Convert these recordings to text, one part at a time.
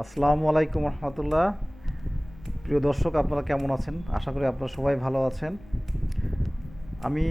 আসসালামু আলাইকুম রহমতুল্লাহ। প্রিয় দর্শক, আপনারা কেমন আছেন? আশা করি আপনারা সবাই ভালো আছেন। আমি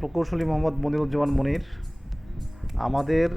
প্রকৌশলী মোহাম্মদ মনিরুজ্জামান মনির। আমাদের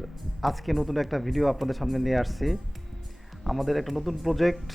আজকে নতুন একটা ভিডিও আপনাদের সামনে নিয়ে আসছি। আমাদের একটা নতুন প্রজেক্ট।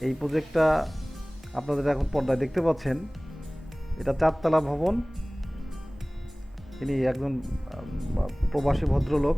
এই প্রজেক্টটা আপনাদের এখন পর্দায় দেখতে পাচ্ছেন। এটা চারতলা ভবন। তিনি একজন প্রবাসী ভদ্রলোক।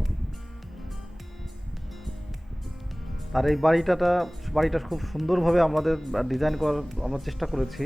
আর এই বাড়িটাটা, বাড়িটা খুব সুন্দরভাবে আমাদের ডিজাইন করার আমরা চেষ্টা করেছি।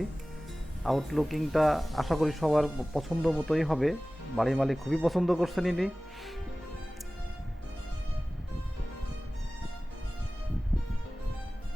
আউটলুকিংটা আশা করি সবার পছন্দ মতোই হবে। বাড়ির মালিক খুবই পছন্দ করছেন ইনি।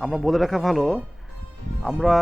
আমরা বলে রাখা ভালো, আমরা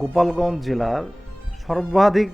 গোপালগঞ্জ জেলার সর্বাধিক,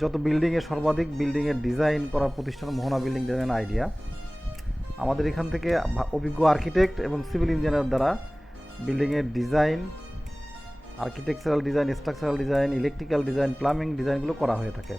যত বিল্ডিংয়ে সর্বাধিক বিল্ডিংয়ের ডিজাইন করা প্রতিষ্ঠান, মোহনা বিল্ডিং ডিজাইন আইডিয়া আমাদের এখান থেকে অভিজ্ঞ আর্কিটেক্ট এবং সিভিল ইঞ্জিনিয়ার দ্বারা বিল্ডিংয়ের design architectural design structural design electrical design plumbing ডিজাইনগুলো করা হয়ে থাকে।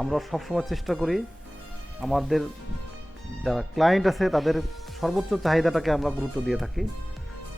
আমরা সবসময় চেষ্টা করি আমাদের যারা ক্লায়েন্ট আছে তাদের সর্বোচ্চ চাহিদাটাকে আমরা গুরুত্ব দিয়ে থাকি।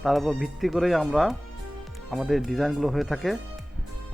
তার উপর ভিত্তি করেই আমরা আমাদের ডিজাইনগুলো হয়ে থাকে।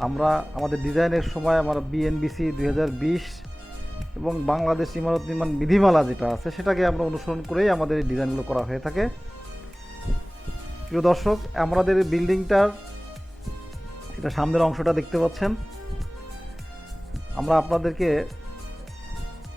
আমরা আমাদের ডিজাইনের সময় আমরা বিএনবিসি দু হাজার বিশ এবং বাংলাদেশ ইমারত নির্মাণ বিধিমালা যেটা আছে, সেটাকে আমরা অনুসরণ করেই আমাদের এই ডিজাইনগুলো করা হয়ে থাকে। প্রিয় দর্শক, আমাদের বিল্ডিংটার এটা সামনের অংশটা দেখতে পাচ্ছেন। আমরা আপনাদেরকে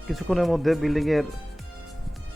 কিছুক্ষণের মধ্যে বিল্ডিংয়ের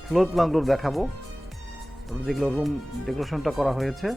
ফ্লোর প্ল্যানগুলো দেখাবো। যেগুলো রুম ডেকোরেশনটা করা হয়েছে।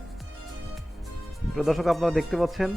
প্রিয় দর্শক, আপনারা দেখতে পাচ্ছেন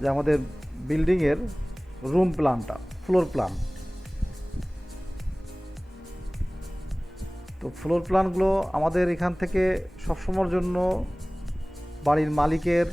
যে আমাদের বিল্ডিংয়ের রুম প্ল্যানটা। ফ্লোর প্ল্যান তো ফ্লোর প্ল্যানগুলো আমাদের এখান থেকে সবসময়ের জন্য বাড়ির মালিকের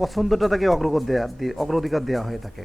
পছন্দটা তাকে অগ্রগত দেওয়া অগ্রাধিকার দেওয়া হয়ে থাকে।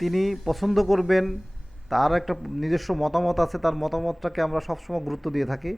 তিনি পছন্দ করবেন, তার একটা নিজস্ব মতামত আছে, তার মতামতটাকে আমরা সবসময় গুরুত্ব দিয়ে থাকি।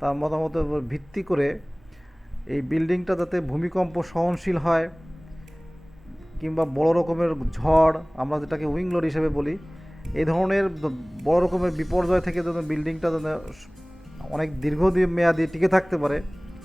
তার মতামতের উপর ভিত্তি করে এই বিল্ডিংটা যাতে ভূমিকম্প সহনশীল হয় কিংবা বড় রকমের ঝড়, আমরা যেটাকে উইংলোড হিসেবে বলি, এই ধরনের বড় রকমের বিপর্যয় থেকে যেন বিল্ডিংটা যেন অনেক দীর্ঘদিন মেয়াদি টিকে থাকতে পারে,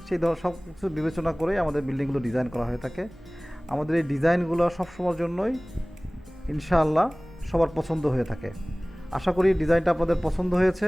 সেই ধর, সব কিছু বিবেচনা করে আমাদের বিল্ডিংগুলো ডিজাইন করা হয়ে থাকে। আমাদের এই ডিজাইনগুলো সবসময়ের জন্যই ইনশাআল্লাহ সবার পছন্দ হয়ে থাকে। আশা করি ডিজাইনটা আপনাদের পছন্দ হয়েছে।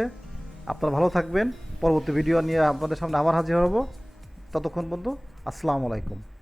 আপনারা ভালো থাকবেন। পরবর্তী ভিডিও নিয়ে আপনাদের সামনে আবার হাজির হব। ততক্ষণ পর্যন্ত আসসালামু আলাইকুম।